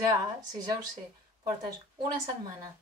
ja, si ja ho sé, portes una setmana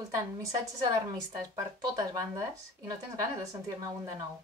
escoltant missatges alarmistes per totes bandes i no tens ganes de sentir-ne un de nou.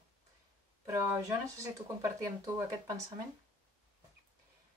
Però jo necessito compartir amb tu aquest pensament.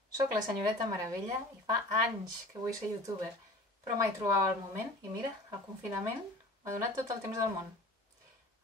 Soc la senyoreta Meravella i fa anys que vull ser youtuber, però mai trobava el moment i mira, el confinament m'ha donat tot el temps del món.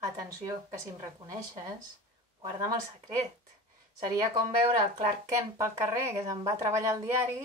Atenció, que si em reconeixes, guarda'm el secret. Seria com veure el Clark Kent pel carrer que se'n va a treballar al diari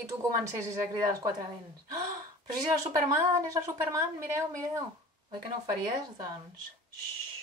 i tu comencessis a cridar als quatre vents. Oh, però si és el Superman, és el Superman, mireu, mireu. Oi que no ho faries? Doncs... Xxxt.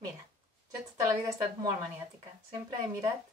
Mira, jo tota la vida he estat molt maniàtica. Sempre he mirat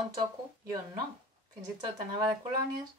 on toco i on no. Fins i tot anava de colònies,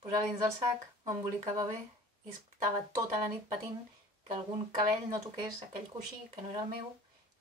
posava dins del sac, m'embolicava bé i estava tota la nit patint que algun cabell no toqués aquell coixí que no era el meu,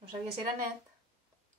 no sabia si era net,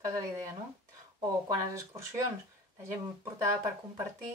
Fas la idea, no? O quan a les excursions la gent portava per compartir,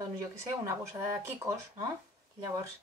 doncs jo què sé, una bossa de quicos, no? I llavors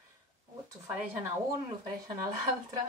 t'ofereixen a un, l'ofereixen a l'altre,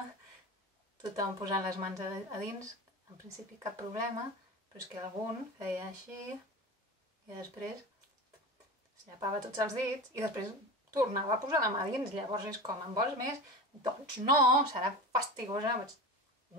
tothom posant les mans a, a dins, en principi cap problema, però és que algun feia així i després es llapava tots els dits i després tornava a posar la mà dins. Llavors és com, en vols més? Doncs no, serà fastigosa.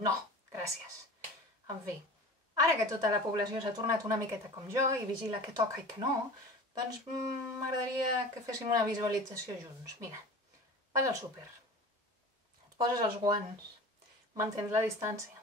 No, gràcies. En fi, Ara que tota la població s'ha tornat una miqueta com jo i vigila què toca i què no, doncs m'agradaria que féssim una visualització junts. Mira, vas al súper, et poses els guants, mantens la distància,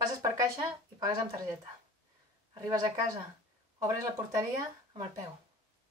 passes per caixa i pagues amb targeta. Arribes a casa, obres la porteria amb el peu,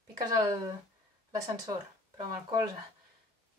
piques l'ascensor, però amb el colze,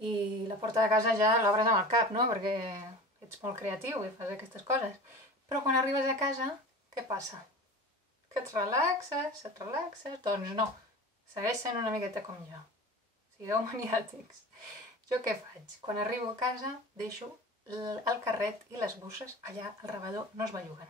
i la porta de casa ja l'obres amb el cap, no? Perquè ets molt creatiu i fas aquestes coses. Però quan arribes a casa què passa? Que et relaxes, et relaxes? Doncs no, segueix sent una miqueta com jo. Sigueu maniàtics. Jo què faig? Quan arribo a casa deixo el carret i les bosses allà al rebedor no es belluguen.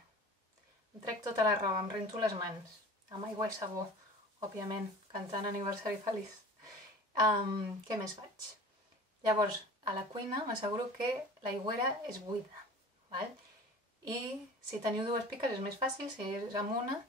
Em trec tota la roba, em rento les mans, amb aigua i sabó, òbviament, cantant aniversari feliç. Um, què més faig? Llavors, a la cuina m'asseguro que l'aigüera és buida. Val? I si teniu dues piques és més fàcil, si és amb una,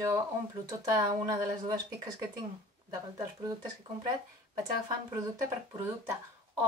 jo omplo tota una de les dues piques que tinc de, dels productes que he comprat, vaig agafant producte per producte.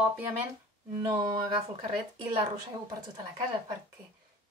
Òbviament no agafo el carret i l'arrossego per tota la casa, perquè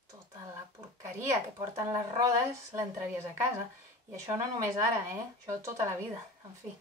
tota la porqueria que porten les rodes l'entraries a casa. I això no només ara, eh? Això tota la vida, en fi.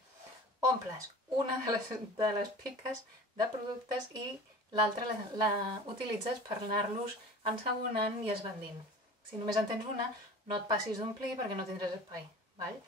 Omples una de les, de les piques de productes i l'altra la, la utilitzes per anar-los ensabonant i esbandint. Si només en tens una, no et passis d'omplir perquè no tindràs espai. Val?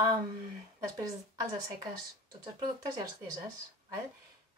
Um, després els asseques tots els productes i els deses. Val?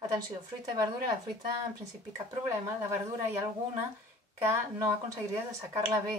Atenció, fruita i verdura, la fruita en principi cap problema, la verdura hi ha alguna que no aconseguiries de secar-la bé,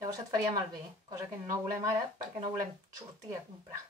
llavors et faria malbé, cosa que no volem ara perquè no volem sortir a comprar.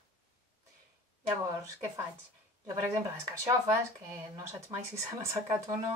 Llavors, què faig? Jo, per exemple, les carxofes, que no saps mai si s'han assecat o no,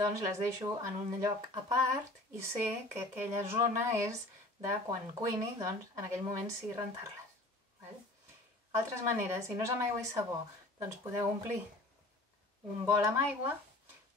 doncs les deixo en un lloc a part i sé que aquella zona és de quan cuini, doncs en aquell moment sí rentar-les. Altres maneres, si no és amb aigua i sabó, doncs podeu omplir un bol amb aigua,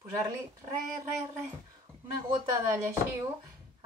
posar-li re, re, re, una gota de lleixiu,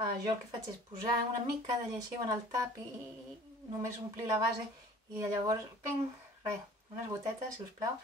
eh, jo el que faig és posar una mica de lleixiu en el tap i, i només omplir la base i llavors, ping, re, unes gotetes, si us plau,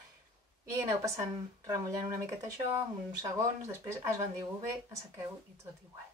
i aneu passant, remullant una miqueta això, uns segons, després esbandiu-ho bé, assequeu i tot igual.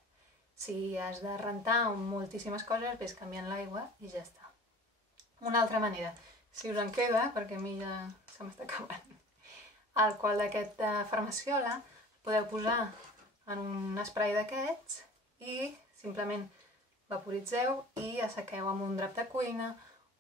Si has de rentar moltíssimes coses, ves canviant l'aigua i ja està. Una altra manera, si us en queda, perquè a mi ja se m'està acabant, el qual d'aquest farmaciola podeu posar en un spray d'aquests i simplement vaporitzeu i assequeu amb un drap de cuina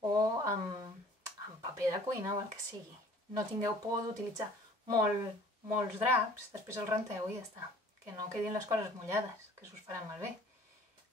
o amb amb paper de cuina o el que sigui. No tingueu por d'utilitzar molt, molts draps, després el renteu i ja està. Que no quedin les coses mullades, que s'us faran malbé.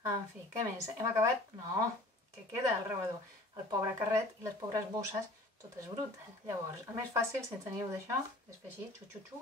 En fi, què més? Hem acabat? No, què queda al rebedor? El pobre carret i les pobres bosses, totes brutes. Llavors, el més fàcil, si en teniu d'això, és fer així, xu-xu-xu,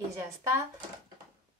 i ja està.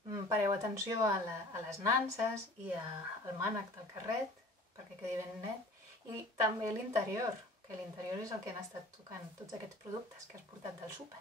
Mm, pareu atenció a, la, a les nanses i a, al mànec del carret, perquè quedi ben net, i també l'interior, que l'interior és el que han estat tocant tots aquests productes que has portat del súper.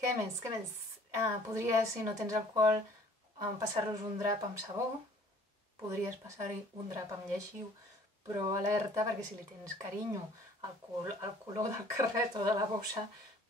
Què més? Què més? Ah, podries, si no tens alcohol, passar-los un drap amb sabó, podries passar-hi un drap amb lleixiu, però alerta perquè si li tens carinyo el, col color del carret o de la bossa,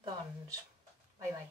doncs, bye bye.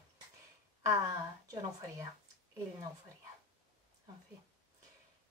Uh, jo no ho faria, ell no ho faria. En fi.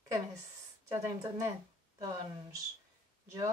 Què més? Ja ho tenim tot net? Doncs jo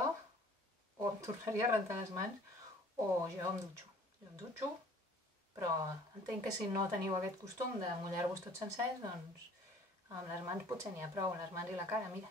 o em tornaria a rentar les mans o jo em dutxo. Jo em dutxo, però entenc que si no teniu aquest costum de mullar-vos tots sencers, doncs amb les mans potser n'hi ha prou, les mans i la cara, mira.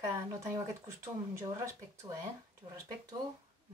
Que no teniu aquest costum, jo ho respecto, eh? Jo ho respecto,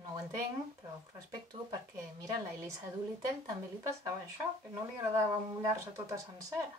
no ho entenc, però ho respecto perquè, mira, la Elisa Doolittle també li passava això, que no li agradava mullar-se tota sencera.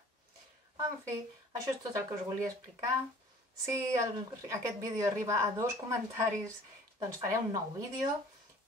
En fi, això és tot el que us volia explicar. Si el, aquest vídeo arriba a dos comentaris, doncs faré un nou vídeo.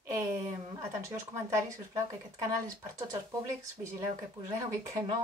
Eh, atenció als comentaris, si us plau, que aquest canal és per tots els públics, vigileu que poseu i que no.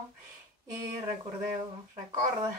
I recordeu, recorda,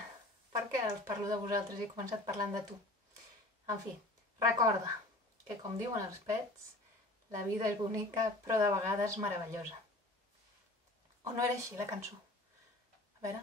per què us parlo de vosaltres i he començat parlant de tu? En fi, recorda que, com diuen els pets, la vida és bonica, però de vegades meravellosa. O no era així la cançó? A veure...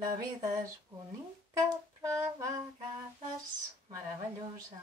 La vida és bonica, però a vegades meravellosa.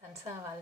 Tant se val.